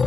สวั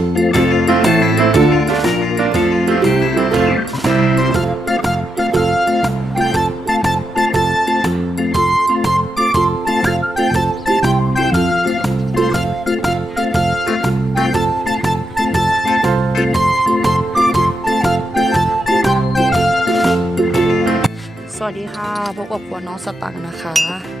สดีค่ะ พบกับครัวน้องสตังค์นะคะ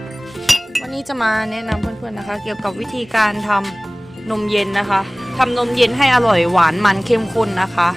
วันนี้จะมาแนะนำเพื่อนๆนะคะ เกี่ยวกับวิธีการทำนมเย็นนะคะทำนมเย็นให้อร่อยหวานมันเข้มข้นนะคะ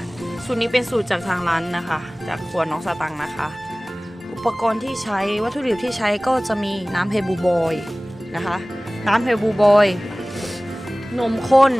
สูตรนี้เป็นสูตรจากทางร้านนะคะ จากครัวน้องสตังนะคะ อุปกรณ์ที่ใช้วัตถุดิบที่ใช้ก็จะมีน้ำเฮบูบอยนะคะ น้ำเฮบูบอยนมข้น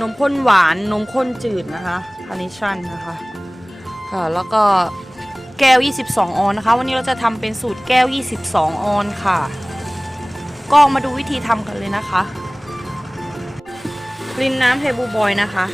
นมข้นหวาน นมข้นจืดนะคะคาร์เนชั่นนะคะค่ะแล้วก็แก้ว 22 ออนนะคะ วันนี้เราจะทำเป็นสูตรแก้ว 22 ออนค่ะ ก็มาดูวิธีทำกันเลยนะคะรินน้ำเทบูบอยนะคะ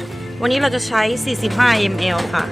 วันนี้เราจะใช้ 45 ml ค่ะ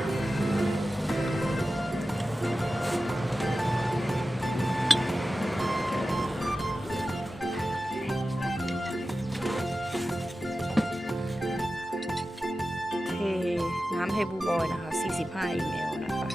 เทน้ำเฮบูบอยนะคะ 45 ml นะคะ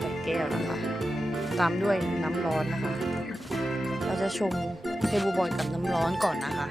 ใส่แก้วนะคะ ตามด้วยน้ำร้อนนะคะ เราจะชง เฮบูบอยกับน้ำร้อนก่อนนะคะ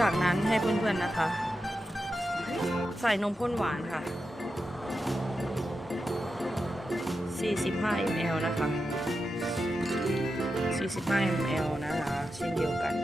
จากนั้นให้เพื่อนๆนะคะ ใส่นมข้นหวานค่ะ 45 ml นะคะ 45 ml นะคะ เช่นเดียวกัน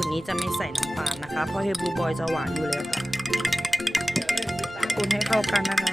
สูตรนี้จะไม่ใส่น้ำตาลนะคะ เพราะเฮบูบอยจะหวานอยู่แล้วค่ะคนให้เข้ากันนะคะ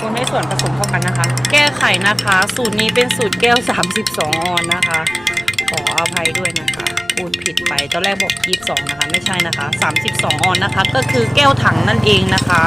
คนให้ส่วนผสมเข้ากันนะคะ แก้ไขนะคะ สูตรนี้เป็นสูตรแก้ว 32 ออนนะคะ ขออภัยด้วยนะคะ พูดผิดไป ตอนแรกบอก22นะคะ ไม่ใช่นะคะ 32 ออนนะคะ ก็คือแก้วถังนั่นเองนะคะ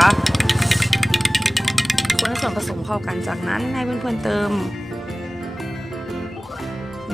ผสมเข้ากันจากนั้นให้เพื่อนๆเติม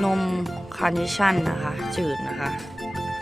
นมคาร์เนชั่นนะคะ จืดนะคะ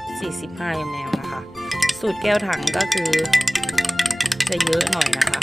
45 ml นะคะ สูตรแก้วถังก็คือ จะเยอะหน่อยนะคะ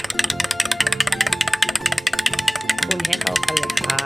คนให้เข้ากันเลยค่ะ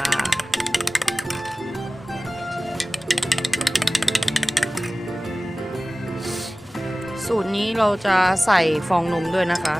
สูตรนี้เราจะใส่ฟองนมด้วยนะคะ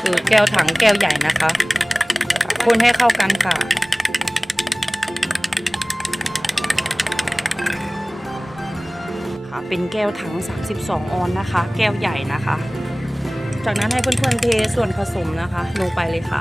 คือแก้วถังแก้วใหญ่นะคะคนให้เข้ากันค่ะ ค่ะเป็นแก้วถัง 32 ออนนะคะ แก้วใหญ่นะคะ จากนั้นให้เพื่อนๆเทส่วนผสมนะคะ ลงไปเลยค่ะ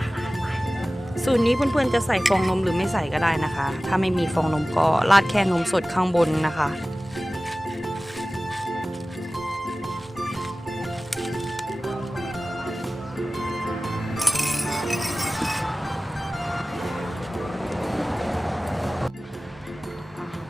สูตรนี้เพื่อนๆจะใส่ฟองนมหรือไม่ใส่ก็ได้นะคะ ถ้าไม่มีฟองนมก็ราดแค่นมสดข้างบนนะคะ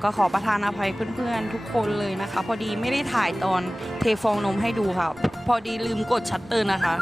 ก็ขอประทานอภัยเพื่อนๆ ทุกคนเลยนะคะ พอดีไม่ได้ถ่ายตอนเทฟองนมให้ดูค่ะ พอดีลืมกดชัตเตอร์นะคะ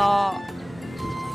ก็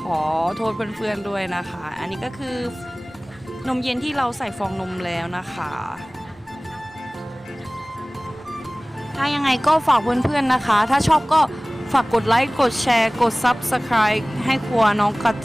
ขอโทษเพื่อนๆด้วยนะคะ อันนี้ก็คือนมเย็นที่เราใส่ฟองนมแล้วนะคะ ถ้ายังไงก็ฝากเพื่อนๆนะคะ ถ้าชอบก็ฝากกดไลค์ กดแชร์ กด Subscribe ให้ครัวน้องกัด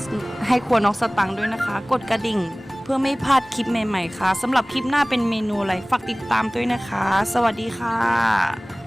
ให้ครัวน้องสตังค์ด้วยนะคะ กดกระดิ่ง เพื่อไม่พลาดคลิปใหม่ๆค่ะสำหรับคลิปหน้าเป็นเมนูอะไรฝากติดตามด้วยนะคะ สวัสดีค่ะ